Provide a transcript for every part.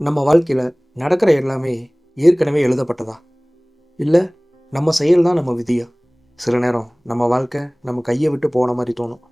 நம்ம வாழ்க்கையில் நடக்கிற எல்லாமே ஏற்கனவே எழுதப்பட்டதா? இல்லை நம்ம செயல் தான் நம்ம விதியா? சில நேரம் நம்ம வாழ்க்கை நம்ம கையை விட்டு போன மாதிரி தோணும்.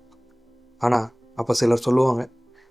ஆனால் அப்போ சிலர் சொல்லுவாங்க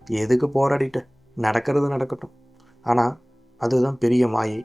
எதுக்கு போராடிட்டு? நடக்கிறது நடக்கட்டும். ஆனால் அதுதான் பெரிய மாயை.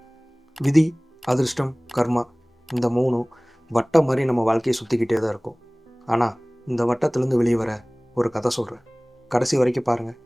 விதி அதிர்ஷ்டம் கர்மா இந்த மூணும் வட்டம் மாதிரி நம்ம வாழ்க்கையை சுற்றிக்கிட்டே தான் இருக்கும். ஆனால் இந்த வட்டத்துலேருந்து வெளியே வர ஒரு கதை சொல்கிறேன் கடைசி வரைக்கும் பாருங்கள்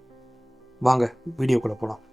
வாங்க வீடியோக்குள்ளே போகலாம்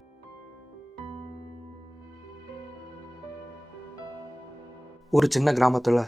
ஒரு சின்ன கிராமத்தில்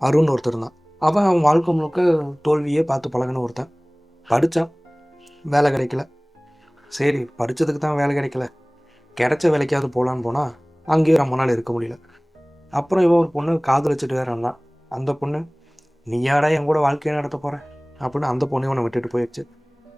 அருண் ஒருத்தர் தான் அவன் அவன் வாழ்க்கை முழுக்க தோல்வியே பார்த்து பழகின ஒருத்தன். படித்தான் வேலை கிடைக்கல. சரி படித்ததுக்கு தான் வேலை கிடைக்கல. கிடைச்ச வேலைக்காவது போகலான்னு போனால் அங்கேயும் ரொம்ப நாள் இருக்க முடியல. அப்புறம் இவன் ஒரு பொண்ணு காதலிச்சுட்டு வேற இருந்தான் அந்த பொண்ணு நீயாடா என் கூட வாழ்க்கையை நடத்த போகிறேன் அப்படின்னு அந்த பொண்ணு இவனை விட்டுட்டு போயிடுச்சு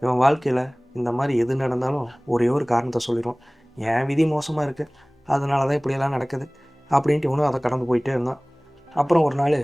இவன் வாழ்க்கையில் இந்த மாதிரி எது நடந்தாலும் ஒரே ஒரு காரணத்தை சொல்லிடுவான் என் விதி மோசமாக இருக்குது அதனால தான் இப்படியெல்லாம் நடக்குது. அப்படின்ட்டு இவனும் அதை கடந்து போயிட்டே இருந்தான். அப்புறம் ஒரு நாள்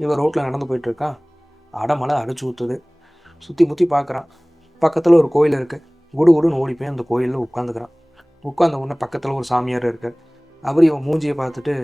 இவன் ரோட்டில் நடந்து போயிட்டுருக்கான் அடமலை அடிச்சு ஊற்றுது சுற்றி முற்றி பார்க்குறான் பக்கத்தில் ஒரு கோயில் இருக்குது குடு குடுன்னு ஓடி போய் அந்த கோயிலில் உட்காந்துக்கிறான். உட்காந்த உடனே பக்கத்தில் ஒரு சாமியார் இருக்கார். அவர் இவன் மூஞ்சியை பார்த்துட்டு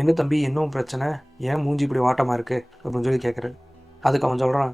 என்ன தம்பி இன்னும் பிரச்சனை? ஏன் மூஞ்சி இப்படி வாட்டமாக இருக்குது அப்படின்னு சொல்லி கேட்குறாரு அதுக்கு அவன் சொல்கிறான்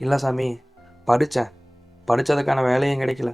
இல்லை சாமி படித்தேன் படித்ததுக்கான வேலையும் கிடைக்கல.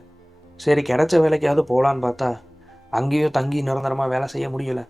சரி கிடைச்ச வேலைக்காவது போகலான்னு பார்த்தா அங்கேயும் தங்கி நிரந்தரமாக வேலை செய்ய முடியல.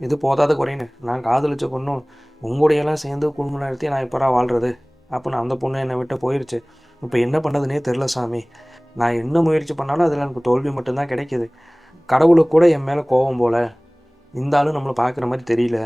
இது போதாத குறைன்னு. நான் காதலிச்ச பொண்ணும் உங்களுடையெல்லாம் சேர்ந்து குடும்பம் நடத்தி நான் இப்போரா வாழ்கிறது அப்படின்னு அந்த பொண்ணு என்னை விட்டு போயிடுச்சு இப்போ என்ன பண்ணுறதுனே தெரில சாமி. நான் என்ன முயற்சி பண்ணாலும் அதில் எனக்கு தோல்வி மட்டும்தான் கிடைக்கிது. கடவுளுக்கு கூட என் மேலே கோபம் போல. இந்த ஆளும் நம்மளை பார்க்குற மாதிரி தெரியல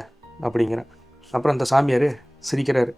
அப்படிங்கிறேன். அப்புறம் அந்த சாமியார் சிரிக்கிறாரு.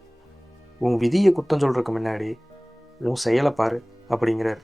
உன் விதியை குத்தம் சொல்கிறதுக்கு முன்னாடி உன் செயலை பாரு அப்படிங்கிறாரு.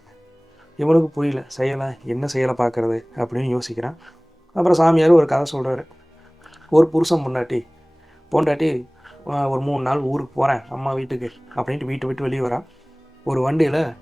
இவனுக்கு புரியல செயலை? என்ன செயலை பார்க்கறது அப்படின்னு யோசிக்கிறான். அப்புறம் சாமியார் ஒரு கதை சொல்கிறாரு ஒரு புருஷன் பொண்டாட்டி பொண்டாட்டி ஒரு மூணு நாள் ஊருக்கு போகிறேன் அம்மா வீட்டுக்கு அப்படின்ட்டு வீட்டை விட்டு வெளியே வரான் ஒரு வண்டியில்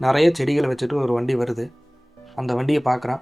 நிறைய செடிகளை வச்சுட்டு ஒரு வண்டி வருது. அந்த வண்டியை பார்க்குறான்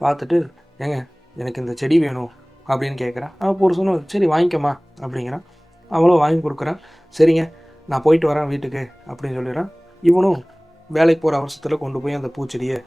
பார்த்துட்டு ஏங்க எனக்கு இந்த செடி வேணும் அப்படின்னு கேட்குறான் அவன் புருஷனும் சரி வாங்கிக்கம்மா அப்படிங்கிறான் அவளும் வாங்கி கொடுக்குறான் சரிங்க நான் போயிட்டு வரேன் வீட்டுக்கு அப்படின்னு சொல்லிடுறான் இவனும் வேலைக்கு போகிற அவசரத்தில் கொண்டு போய் அந்த பூச்செடியை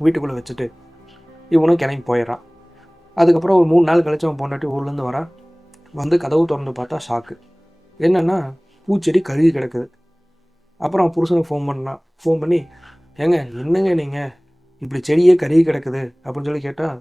வீட்டுக்குள்ளே வச்சுட்டு இவனும் கிளம்பி போயிடுறான். அதுக்கப்புறம் ஒரு மூணு நாள் கழிச்சு அவன் பொண்டாட்டி ஊர்லேருந்து வரான் வந்து கதவு திறந்து பார்த்தா ஷாக்கு என்னென்னா பூச்செடி கருகி கிடக்குது. அப்புறம் அவன் புருஷனுக்கு ஃபோன் பண்ணான். ஃபோன் பண்ணி ஏங்க என்னங்க நீங்கள் இப்படி செடியே கருகி கிடக்குது அப்படின்னு சொல்லி கேட்டால்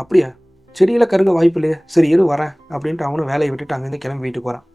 அப்படியா? செடியில் கருக வாய்ப்பு இல்லையே. சரி இரு வரேன் அப்படின்ட்டு அவனும் வேலையை விட்டுட்டு அங்கேருந்து கிளம்பி வீட்டுக்கு வரான்.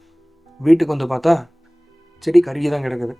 வீட்டுக்கு வந்து பார்த்தா செடி கருகி தான் கிடக்குது.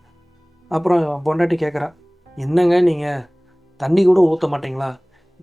அப்புறம் பொண்டாட்டி கேட்குறான் என்னங்க நீங்கள் தண்ணி கூட ஊற்ற மாட்டீங்களா?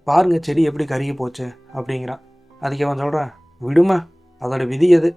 பாருங்கள் செடி எப்படி கருகி போச்சு அப்படிங்கிறான் அதுக்கு அவன் சொல்கிறான் விடுமா அதோட விதி எது?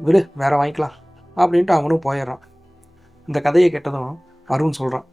விடு வேற வாங்கிக்கலாம் அப்படின்ட்டு அவனும் போயிடுறான். இந்த கதையை கேட்டதும் அருண் சொல்கிறான்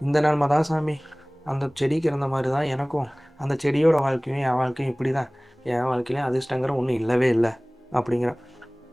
இந்த நாள் மதாசாமி அந்த செடிக்கு இருந்த மாதிரி தான் எனக்கும் அந்த செடியோட வாழ்க்கையும் என் வாழ்க்கையும் இப்படி தான் என் வாழ்க்கையிலையும் அதிர்ஷ்டங்கிற ஒன்றும் இல்லவே இல்லை அப்படிங்கிறான்.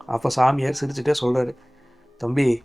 அப்போ சாமியார் சிரிச்சுட்டே சொல்கிறாரு தம்பி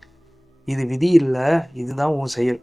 இது விதி இல்லை இதுதான் உன் செயல்.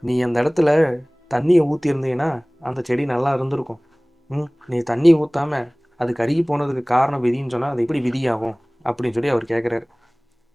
நீ அந்த இடத்துல தண்ணியை ஊற்றிருந்தீங்கன்னா அந்த செடி நல்லா இருந்திருக்கும். ம் நீ தண்ணி ஊற்றாம அது கருகி போனதுக்கு காரணம் விதின்னு சொன்னால் அது எப்படி விதியாகும் அப்படின்னு சொல்லி அவர் கேட்குறாரு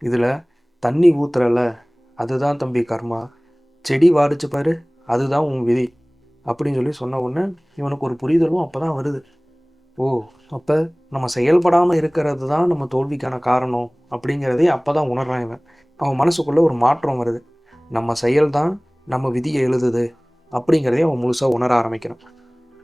இதில் தண்ணி ஊற்றுறல அதுதான் தம்பி கர்மா. செடி வாடிச்சு பாரு அதுதான் உன் விதி அப்படின்னு சொல்லி சொன்ன உடனே இவனுக்கு ஒரு புரிதலும் அப்போ தான் வருது. ஓ அப்போ நம்ம செயல்படாமல் இருக்கிறது தான் நம்ம தோல்விக்கான காரணம் அப்படிங்கிறதே அப்போ தான் உணர்றான் இவன். அவன் மனசுக்குள்ளே ஒரு மாற்றம் வருது. நம்ம செயல் தான் நம்ம விதியை எழுதுது. அப்படிங்கிறதையும் அவன் முழுசாக உணர ஆரம்பிக்கிறான்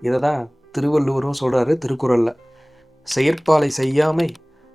இதை தான் திருவள்ளுவரும் சொல்கிறாரு திருக்குறளில். செயற்பாலை செய்யாமை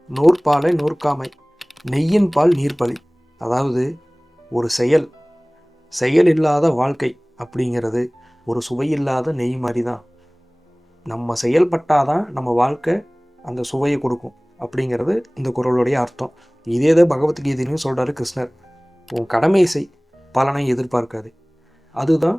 நூற்பாலை நூற்காமை நெய்யின் பால் நீர்ப்பலி அதாவது ஒரு செயல் செயல் இல்லாத வாழ்க்கை அப்படிங்கிறது ஒரு சுவையில்லாத நெய் மாதிரி தான் நம்ம செயல்பட்டாதான் நம்ம வாழ்க்கை அந்த சுவையை கொடுக்கும் அப்படிங்கிறது இந்த குறளுடைய அர்த்தம். இதே தான் பகவத்கீதையிலையும் சொல்கிறாரு கிருஷ்ணர். உன் கடமை செய் பலனை எதிர்பார்க்காது. அதுதான்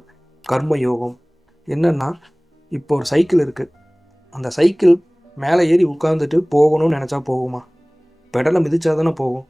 கர்ம யோகம் என்னென்னா இப்போ ஒரு சைக்கிள் இருக்குது அந்த சைக்கிள் மேலே ஏறி உட்காந்துட்டு போகணும்னு நினச்சா போகுமா? பெடலை மிதிச்சா தானே போகும்.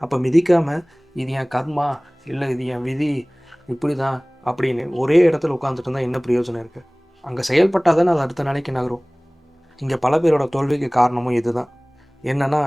அப்போ மிதிக்காமல் இது என் கர்மா இல்லை இது என் விதி இப்படி தான் அப்படின்னு ஒரே இடத்துல உட்காந்துட்டு இருந்தால் என்ன பிரயோஜனம் இருக்குது அங்கே செயல்பட்டால் தானே அது அடுத்த நாளைக்கு நகரும். இங்கே பல பேரோட தோல்விக்கு காரணமும் இதுதான். என்னென்னா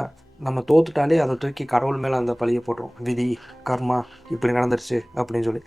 நம்ம தோத்துட்டாலே அதை தூக்கி கடவுள் மேலே அந்த பழியை போட்டுரும். விதி கர்மா இப்படி நடந்துருச்சு அப்படின்னு சொல்லி.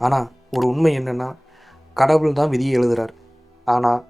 ஆனால் ஒரு உண்மை என்னென்னா கடவுள் தான் விதியை எழுதுகிறார் ஆனால்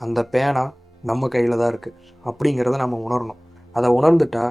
அந்த பேனா நம்ம கையில் தான் இருக்குது அப்படிங்கிறத நம்ம உணரணும். அதை உணர்ந்துட்டா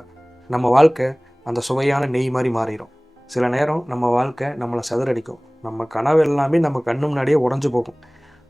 நம்ம வாழ்க்கை அந்த சுவையான நெய் மாதிரி மாறிடும் சில நேரம் நம்ம வாழ்க்கை நம்மளை சிதறடிக்கும். நம்ம கனவு எல்லாமே நம்ம கண்ணு முன்னாடியே உடஞ்சி போகும்.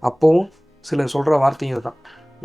அப்போவும் சிலர் சொல்கிற வார்த்தையும் தான்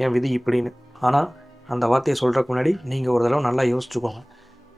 என் விதி இப்படின்னு. ஆனால் அந்த வார்த்தையை சொல்கிறக்கு முன்னாடி நீங்கள் ஒரு தடவை நல்லா யோசிச்சுக்கோங்க.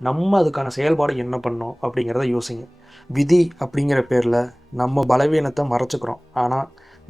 நம்ம அதுக்கான செயல்பாடு என்ன பண்ணோம் அப்படிங்கிறத யோசிங்க. விதி அப்படிங்கிற பேரில் நம்ம பலவீனத்தை மறைச்சிக்கிறோம். ஆனால்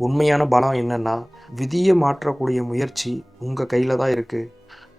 உண்மையான பலம் என்னென்னா விதியை மாற்றக்கூடிய முயற்சி உங்கள் கையில் தான் இருக்குது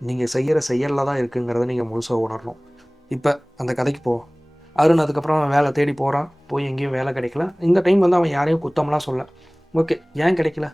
நீங்கள் செய்கிற செயலில் தான் இருக்குங்கிறத நீங்கள் முழுசாக உணரணும். இப்போ அந்த கதைக்கு போ அருண் அதுக்கப்புறம் அவன் வேலை தேடி போகிறான் போய் எங்கேயும் வேலை கிடைக்கல. இந்த டைம் வந்து அவன் யாரையும் குத்தம்லாம் சொல்ல ஓகே ஏன் கிடைக்கல?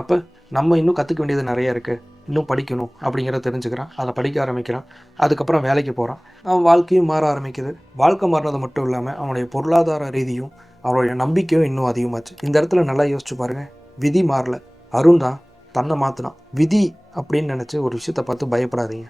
அப்போ நம்ம இன்னும் கற்றுக்க வேண்டியது நிறைய இருக்குது இன்னும் படிக்கணும் அப்படிங்கிறத தெரிஞ்சுக்கிறான். அதை படிக்க ஆரம்பிக்கிறான். அதுக்கப்புறம் வேலைக்கு போகிறான் அவன் வாழ்க்கையும் மாற ஆரம்பிக்குது. வாழ்க்கை மாறினது மட்டும் இல்லாமல் அவனுடைய பொருளாதார ரீதியும் அவனுடைய நம்பிக்கையும் இன்னும் அதிகமாச்சு. இந்த இடத்துல நல்லா யோசிச்சு பாருங்கள் விதி மாறல. அருண் தான் தன்னை மாற்றினான் விதி அப்படின்னு நினச்சி ஒரு விஷயத்தை பார்த்து பயப்படாதீங்க.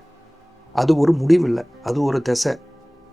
அது ஒரு முடிவு இல்லை அது ஒரு திசை.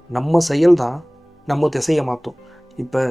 நம்ம செயல் தான் நம்ம திசையை மாற்றும் இப்போ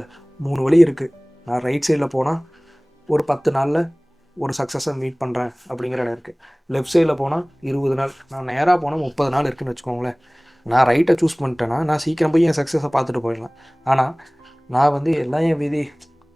மூணு வழி இருக்குது நான் ரைட் சைடில் போனால் ஒரு பத்து நாளில் ஒரு சக்ஸஸை மீட் பண்ணுறேன் அப்படிங்கிற இடம் இருக்குது லெஃப்ட் சைடில் போனால் இருபது நாள் நான் நேராக போனால் முப்பது நாள் இருக்குன்னு வச்சுக்கோங்களேன். நான் ரைட்டை சூஸ் பண்ணிட்டேன்னா நான் சீக்கிரம் போய் என் சக்ஸஸை பார்த்துட்டு போயிடலாம். ஆனால் நான் வந்து எல்லாம் என் விதி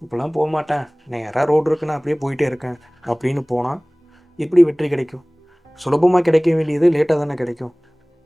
இப்போலாம் போக மாட்டேன். நேராக ரோடு இருக்கு நான் அப்படியே போயிட்டே இருக்கேன். அப்படின்னு போனால் எப்படி வெற்றி கிடைக்கும்? சுலபமாக கிடைக்க வேண்டியது லேட்டாக தானே கிடைக்கும்.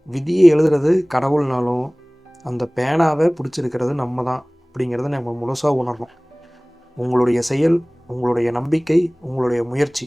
விதியை எழுதுறது கடவுள்னாலும் அந்த பேனாவை பிடிச்சிருக்கிறது நம்ம தான் அப்படிங்கிறத நம்ம முழுசாக உணரணும். உங்களுடைய செயல் உங்களுடைய நம்பிக்கை உங்களுடைய முயற்சி.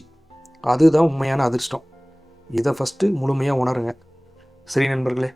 அதுதான் உண்மையான அதிர்ஷ்டம். இதை ஃபஸ்ட்டு முழுமையாக உணருங்க. சரி நண்பர்களே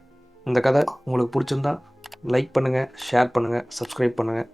இந்த கதை உங்களுக்கு பிடிச்சிருந்தா லைக் பண்ணுங்கள் ஷேர் பண்ணுங்கள் சப்ஸ்கிரைப் பண்ணுங்கள்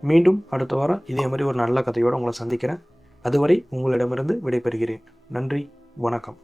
மீண்டும் அடுத்த வாரம் இதே மாதிரி ஒரு நல்ல கதையோடு உங்களை சந்திக்கிறேன். அதுவரை உங்களிடமிருந்து விடைபெறுகிறேன். நன்றி வணக்கம்.